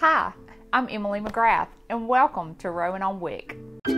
Hi, I'm Emily McGrath, and welcome to Rowan on Wick. See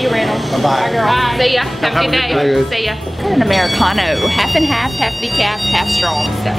you, Randall. Bye, girl. Bye. See ya. Have, a good day. See ya. Got an Americano, half and half, half decaf, half strong stuff.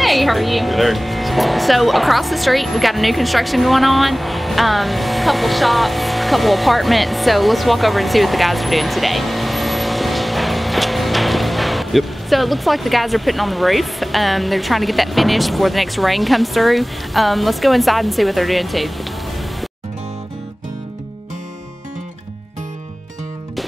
Hey, how are you? Good. So across the street, we got a new construction going on. Um, couple shops, a couple apartments. So let's walk over and see what the guys are doing today. Yep. So it looks like the guys are putting on the roof. Um, they're trying to get that finished before the next rain comes through. Um, let's go inside and see what they're doing too.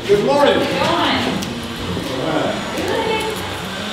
Good morning.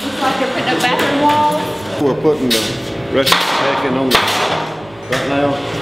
Looks like they're putting up bathroom walls. We're putting the rest of the decking on the, right now.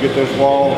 Get this wall,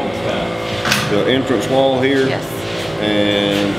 the entrance wall here. Yes. And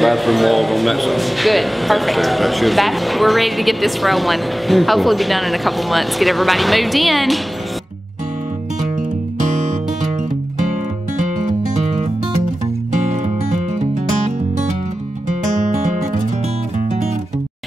bathroom walls on that side. Good, perfect. That should be- That, we're ready to get this rolling. Hopefully be done in a couple months, get everybody moved in.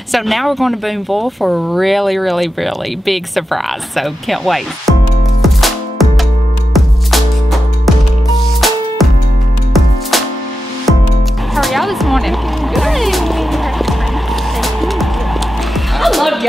So now we're going to Booneville for a really, really, really big surprise. So can't wait.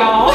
I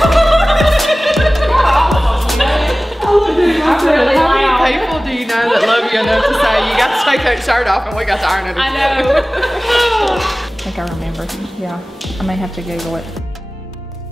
love y'all. Really, how many people do you know that love you enough to say you got to take that shirt off and we got to iron it? I know. I think I remember. Yeah. I may have to Google it.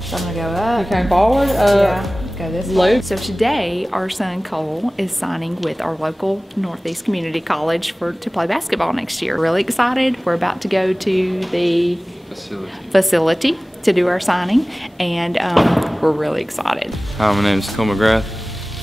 So I'm gonna go up. You came forward. Uh, Yeah, go this Lou? way. So today, our son Cole is signing with our local Northeast Community College for to play basketball next year. Really excited. We're about to go to the facility. facility to do our signing, and um, we're really excited. Hi, my name is Cole McGrath,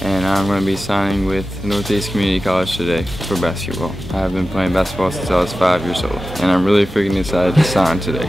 and I'm going to be signing with Northeast Community College today for basketball. I've been playing basketball since I was five years old, and I'm really freaking excited to sign today.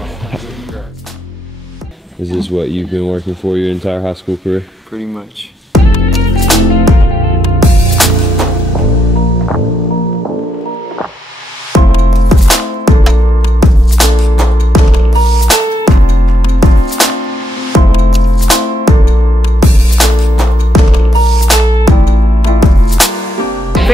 This is this what you've been working for your entire high school career? Pretty much.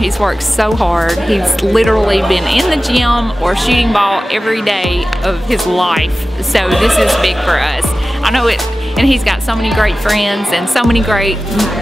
He's worked so hard. He's literally been in the gym or shooting ball every day of his life. So this is big for us. I know it, and he's got so many great friends and so many great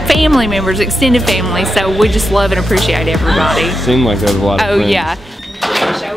family members, extended family. So we just love and appreciate everybody. Seemed like there was a lot of Oh friends. yeah.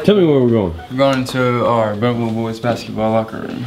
Tell me where we're going. We're going into our Brentwood boys basketball locker room.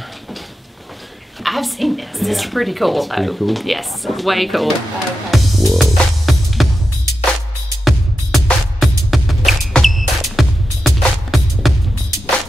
I've seen this. This is pretty cool though. pretty cool. Yes, way cool. Whoa.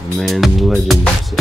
The man, the legend himself.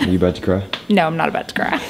Are you about to cry? No, I'm not about to cry.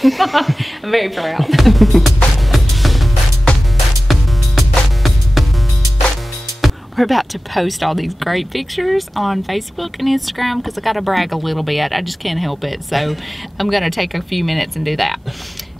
I'm very proud. We're about to post all these great pictures on Facebook and Instagram because I got to brag a little bit. I just can't help it. So I'm going to take a few minutes and do that.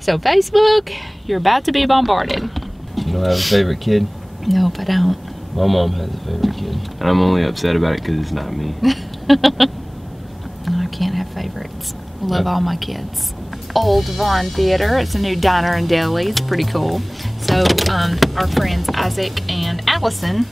So, Facebook, you're about to be bombarded. You don't have a favorite kid? Nope, I don't. My mom has a favorite kid. And I'm only upset about it because it's not me. I can't have favorites. Love all my kids. Old Vaughn Theater. It's a new diner and deli. It's pretty cool. So um, our friends Isaac and Allison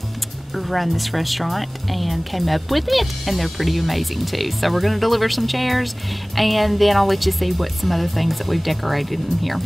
run this restaurant and came up with it and they're pretty amazing too. So we're going to deliver some chairs and then I'll let you see what some other things that we've decorated in here.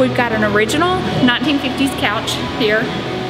We've got an original 1950s couch here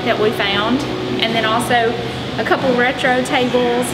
that we found and then also a couple retro tables.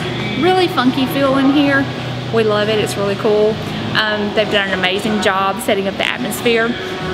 Really funky feel in here. We love it, it's really cool. Um, they've done an amazing job setting up the atmosphere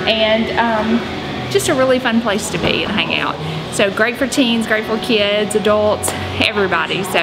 and um, just a really fun place to be and hang out. So great for teens, great for kids, adults, everybody. So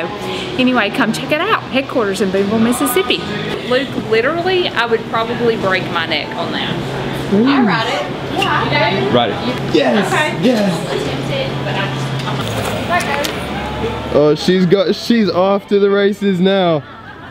anyway, come check it out. Headquarters in Booneville, Mississippi. Luke, literally, I would probably break my neck on that. I ride it. Yeah, I do. Right. Okay. Yes. But I just, I'm Oh, she's got. She's off to the races now.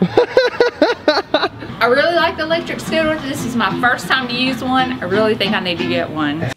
I really like the electric scooter. This is my first time to use one. I really think I need to get one.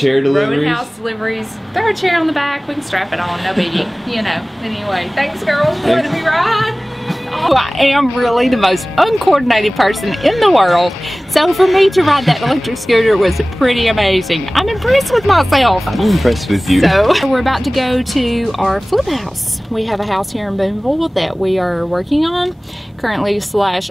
Chair deliveries. Rowan House deliveries. Throw a chair on the back. We can strap it on. No biggie. you know. Anyway, thanks, girls, for letting me ride. Oh, I am really the most uncoordinated person in the world. So for me to ride that electric scooter was pretty amazing. I'm impressed with myself. I'm impressed with you. So we're about to go to our flip house. We have a house here in Booneville that we are working on, currently slash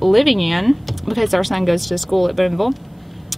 living in, because our son goes to school at Booneville.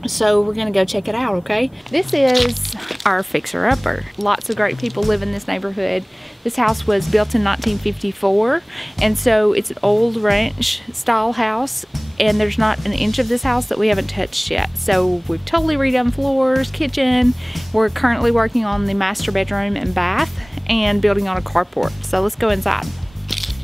So we're gonna go check it out, okay? This is our fixer-upper. Lots of great people live in this neighborhood. This house was built in 1954, and so it's an old ranch style house, and there's not an inch of this house that we haven't touched yet. So we've totally redone floors, kitchen. We're currently working on the master bedroom and bath, and building on a carport. So let's go inside.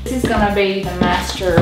This is gonna be the master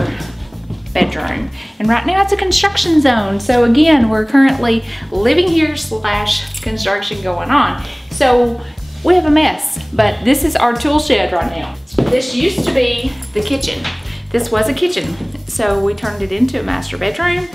bedroom. And right now it's a construction zone. So again, we're currently living here slash construction going on. So we have a mess, but this is our tool shed right now. This used to be the kitchen. This was a kitchen. So we turned it into a master bedroom,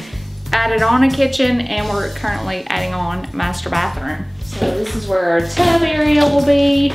added on a kitchen, and we're currently adding on master bathroom. So this is where our tub area will be.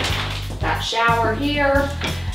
Got shower here,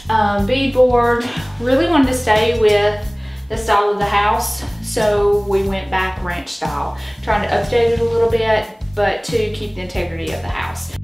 um, beadboard. Really wanted to stay with the style of the house. So we went back ranch style, trying to update it a little bit, but to keep the integrity of the house.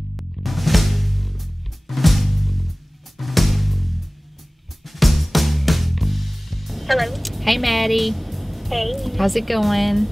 Hello. Hey Maddie, Hey. how's it going?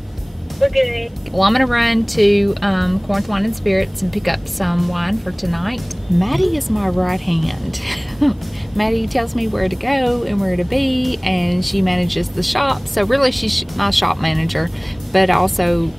We're good. Well, I'm gonna run to um, Corinth Wine and Spirits and pick up some wine for tonight. Maddie is my right hand. Maddie tells me where to go and where to be, and she manages the shop. So really, she's my shop manager, but also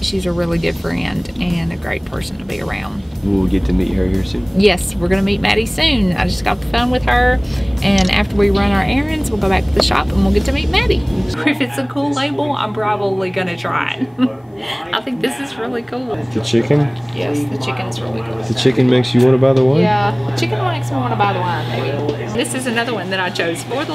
she's a really good friend and a great person to be around. We'll get to meet her here soon. Yes, we're gonna meet Maddie soon. I just got the phone with her, and after we run our errands, we'll go back to the shop and we'll get to meet Maddie. If it's a cool label, I'm probably gonna try it. I think this is really cool. The chicken? Yes, the chicken's really cool. The chicken makes you want to buy the wine? Yeah, chicken makes me want to buy the wine, maybe. This is another one that I chose for the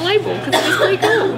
label because it's pretty cool.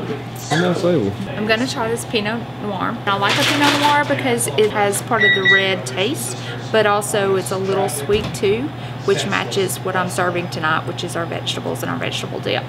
A nice label. I'm gonna try this Pinot Noir. I like a Pinot Noir because it has part of the red taste, but also it's a little sweet too, which matches what I'm serving tonight, which is our vegetables and our vegetable dip.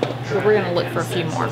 But we're gonna look for a few more.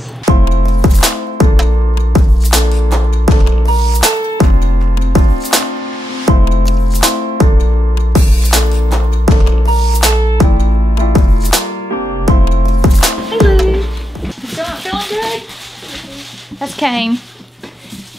That's Kane.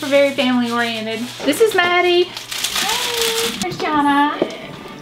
We're very family oriented. This is Maddie. Hey, There's Christiana.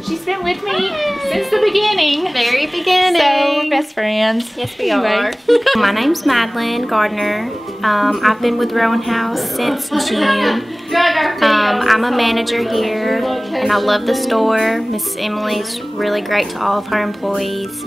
She's been with me since the beginning. Very beginning. So we're best friends. Yes, we Anyway. are. My name's Madeline Gardner. Um, I've been with Rowan House since June. Um, I'm a manager here, and I love the store. Miss Emily's really great to all of her employees.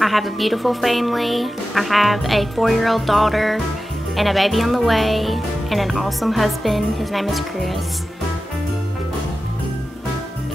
I have a beautiful family. I have a four-year-old daughter and a baby on the way, and an awesome husband. His name is Chris.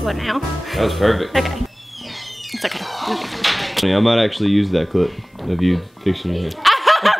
What now? That was perfect. Okay. It's okay. I might actually use that clip of you fixing your hair.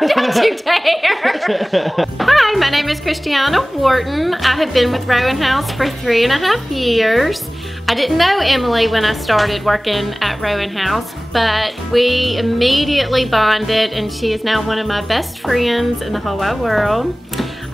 Don't you dare. Hi, my name is Christiana Wharton. I have been with Rowan House for three and a half years. I didn't know Emily when I started working at Rowan House, but we immediately bonded and she is now one of my best friends in the whole wide world.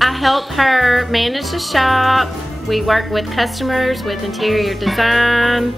I help her manage the shop. We work with customers with interior design.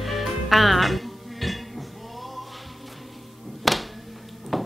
Um,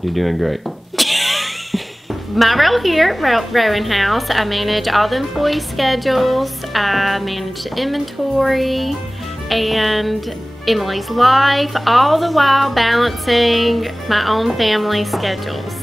You're doing great. My role here at Rowan House, I manage all the employee schedules, I manage the inventory, and Emily's life, all the while balancing my own family schedules.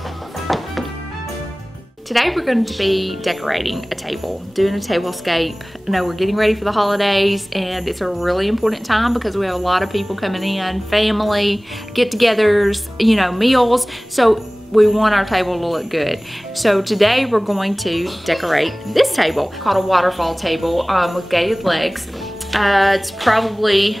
Today we're going to be decorating a table, doing a tablescape. I know we're getting ready for the holidays and it's a really important time because we have a lot of people coming in, family, get-togethers, you know, meals. So we want our table to look good. So today we're going to decorate this table called a waterfall table um, with gated legs. Uh, it's probably,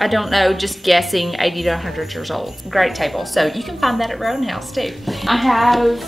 I don't know, just guessing 80 to 100 years old. Great table. So you can find that at Rowan House too. I have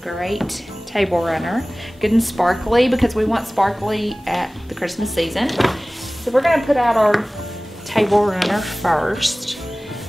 great table runner, good and sparkly because we want sparkly at the Christmas season. So we're gonna put out our table runner first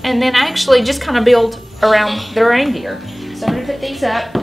and then actually just kind of build around the reindeer. So I'm gonna put these up.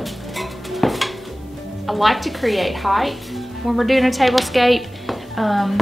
I like to create height when we're doing a tablescape. Um,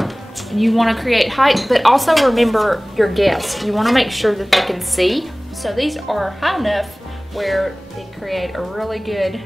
you wanna create height, but also remember your guests. You wanna make sure that they can see. So these are high enough where they create a really good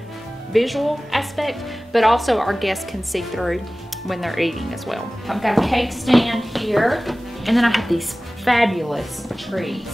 visual aspect, but also our guests can see through when they're eating as well. I've got a cake stand here, and then I have these fabulous trees.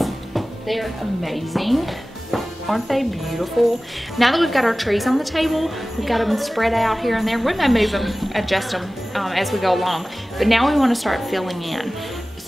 They're amazing. Aren't they beautiful? Now that we've got our trees on the table, we've got them spread out here and there. We may move them, adjust them um, as we go along. But now we want to start filling in.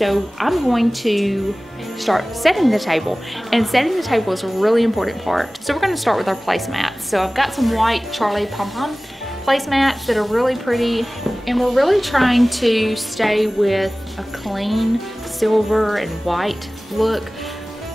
So I'm going to start setting the table. And setting the table is a really important part. So we're going to start with our placemats. So I've got some white Charlie pom-pom placemats that are really pretty. And we're really trying to stay with a clean silver and white look.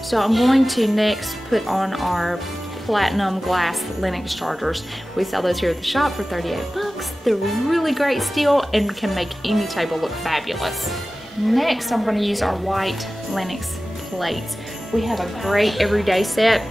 So I'm going to next put on our platinum glass Lenox chargers. We sell those here at the shop for 38 bucks. They're really great steel and can make any table look fabulous. Next, I'm gonna use our white Lenox plates. We have a great everyday set,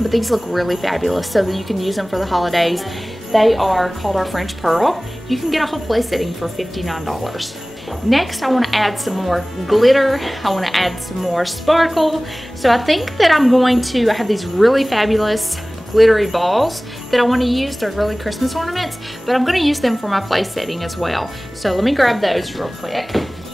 but these look really fabulous so you can use them for the holidays. They are called our French Perle. You can get a whole place setting for $59. Next, I wanna add some more glitter. I wanna add some more sparkle. So I think that I'm going to, I have these really fabulous glittery balls that I wanna use. They're really Christmas ornaments, but I'm gonna use them for my place setting as well. So let me grab those real quick.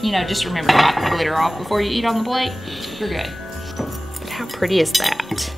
You know, just remember to wipe the glitter off before you eat on the plate. You're good. But how pretty is that?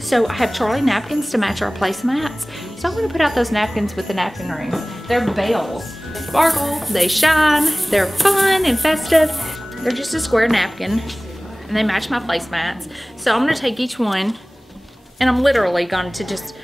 So I have Charlie napkins to match our placemats. So I'm gonna put out those napkins with the napkin rings. They're bells. They sparkle, they shine, they're fun and festive. They're just a square napkin and they match my placemats. So I'm gonna take each one and I'm literally going to just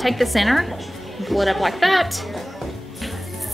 take the center, pull it up like that,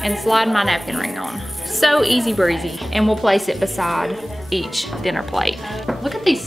and slide my napkin ring on. So easy breezy. And we'll place it beside each dinner plate. Look at these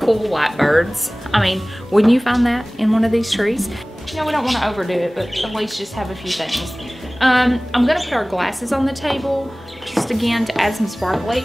cool white birds. I mean, wouldn't you find that in one of these trees? You know, we don't want to overdo it, but at least just have a few things. Um, I'm gonna put our glasses on the table, just again to add some sparkly.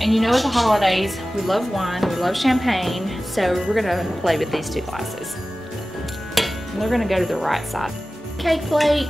And you know at the holidays, we love wine, we love champagne, so we're gonna play with these two glasses. And they're gonna go to the right side. Cake plate,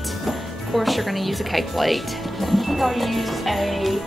course you're gonna use a cake plate. I'll use a.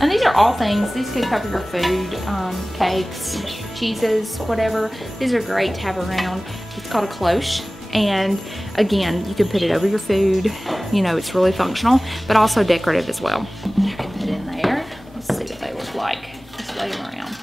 And these are all things, these could cover your food, um, cakes, cheeses, whatever. These are great to have around. It's called a cloche. And again, you can put it over your food. You know, it's really functional, but also decorative as well. I can put in there. Let's see what they look like. Just lay them around.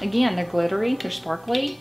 Again, they're glittery, they're sparkly,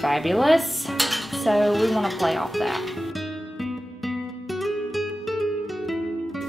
fabulous. So we want to play off that.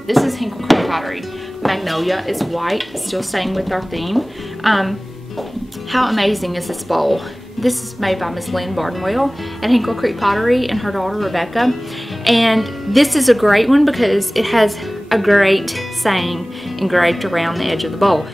This is Hinkle Creek Pottery. Magnolia is white, still staying with our theme. Um, how amazing is this bowl? This is made by Miss Lynn Bardenwell at Hinkle Creek Pottery and her daughter Rebecca. And this is a great one because it has a great saying engraved around the edge of the bowl.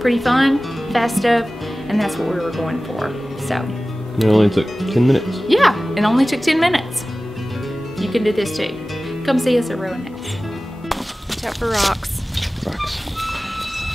Pretty fun, festive, and that's what we were going for. So, It only took 10 minutes. yeah, it only took 10 minutes. You can do this too. Come see us at Rowan House. Watch out for rocks. Rocks.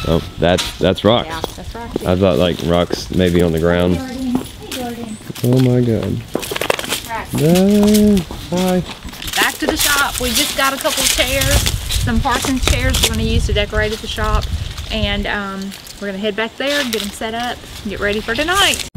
Oh, that's that's rocks. Yeah, that's right. I thought like rocks maybe on the ground. Jordan. Hey, Jordan. Oh my god. Right. Ah, hi. back to the shop. We just got a couple chairs, some Parsons chairs we're going to use to decorate at the shop. And um, we're going to head back there, get them set up, and get ready for tonight.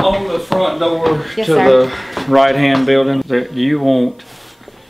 On the front door Yes, to sir. the right-hand building, there- do you want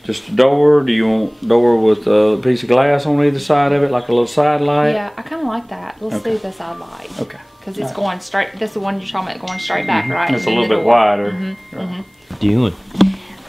just a door? Do you want door with a piece of glass on either side of it, like a little side light? Yeah, I kind of like that. Let's Okay. do the side light. Okay. Because it's going straight, that's the one you're talking about going straight back, right? Mm-hmm. It's a little bit door. wider. Mm-hmm. Doing.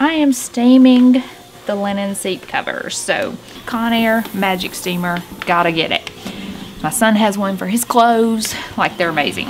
I am steaming the linen seat covers. So Conair Magic Steamer, gotta get it. My son has one for his clothes, like they're amazing.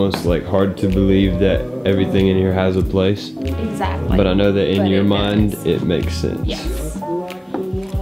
Almost like hard to believe that everything in here has a place, Exactly. but I know that in But your it mind does. it makes sense. Yes.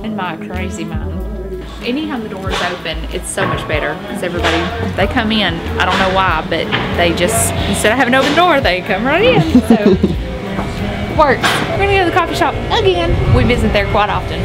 In my crazy mind. Anytime the door is open, it's so much better because everybody, they come in. I don't know why, but they just, instead of having an open door, they come right in. So, works. We're gonna go to the coffee shop again. We visit there quite often.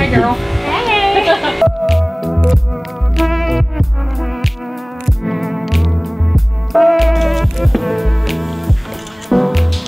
Hey, girl.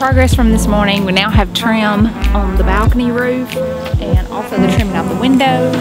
Progress from this morning. We now have trim on the balcony roof and also the trimming out the windows,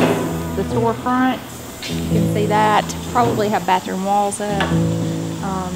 the storefront. You can see that. Probably have bathroom walls up. Um,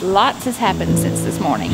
lots has happened since this morning.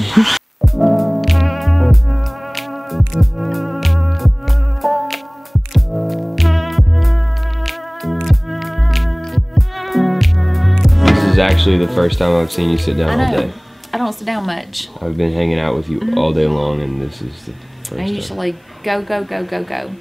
This is actually the first time I've seen you sit down all day. I don't sit down much. I've been hanging out with you all day long, and this is the first I time. usually go, go, go, go, go.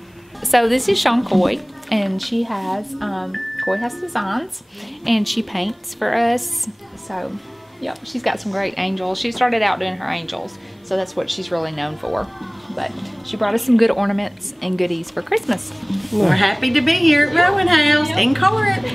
So this is Sean Coy, and she has, um, Coy has designs, and she paints for us. So, yep, she's got some great angels. She started out doing her angels, so that's what she's really known for. But she brought us some good ornaments and goodies for Christmas. We're happy to be here at Rowan House in Corinth.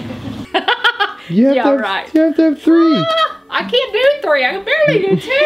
You have, Yeah, to have, right. you have to have three. I can't do three. I can barely do two.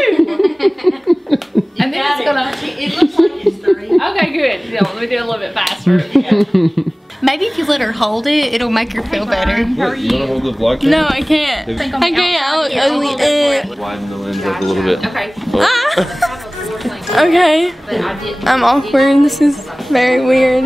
and then it's gonna. It looks like it's three. Okay, good. Yeah, let me do it a little bit faster. Maybe if you let her hold it, it'll make her feel better. What, you want to hold the vlog No, I can't. Think I can't. I look outside, ugly. yeah, a little Uh, Widen the lens up a little bit. Okay. okay. I didn't. I'm awkward. This is very weird.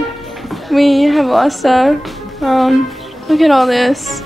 We have a lot of stuff. Um, look at all this.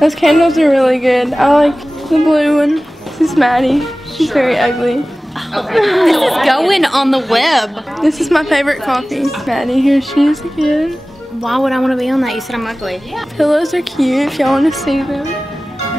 Those candles are really good. I like the blue one. This is Maddie. She's very ugly. This is going on the web. This is my favorite coffee. Maddie, here she is again. Why would I want to be on that? You said I'm ugly. Pillows are cute if y'all want to see them.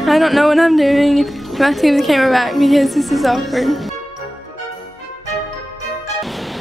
I don't know what I'm doing if I see the camera back because this is awkward.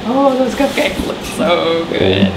Oh, those cupcakes look so good.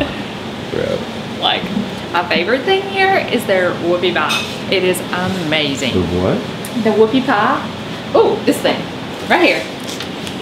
Bro. Like, my favorite thing here is their whoopie pie. It is amazing. The what? The whoopie pie. Oh, this thing right here.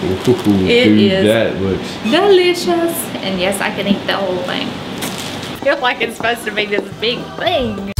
Ooh, It dude, is- that looks. Delicious. And yes, I can eat the whole thing. I feel like it's supposed to be this big thing.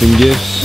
Wrapping gifts.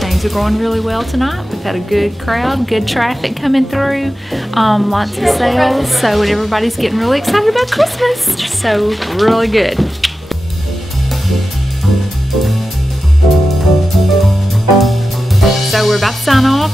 Things are going really well tonight. We've had a good crowd, good traffic coming through, um, lots of sales. So everybody's getting really excited about Christmas. So really good. So we're about to sign off.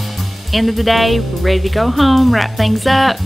End of the day, we're ready to go home, wrap things up.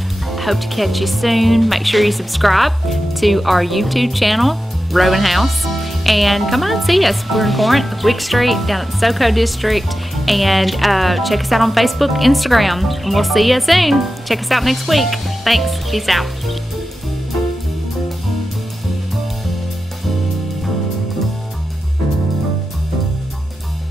Hope to catch you soon. Make sure you subscribe to our YouTube channel, Rowan House. And come on, see us. We're in Corinth, Wick Street, down at SoCo District. And uh, check us out on Facebook, Instagram. And we'll see you soon. Check us out next week. Thanks. Peace out.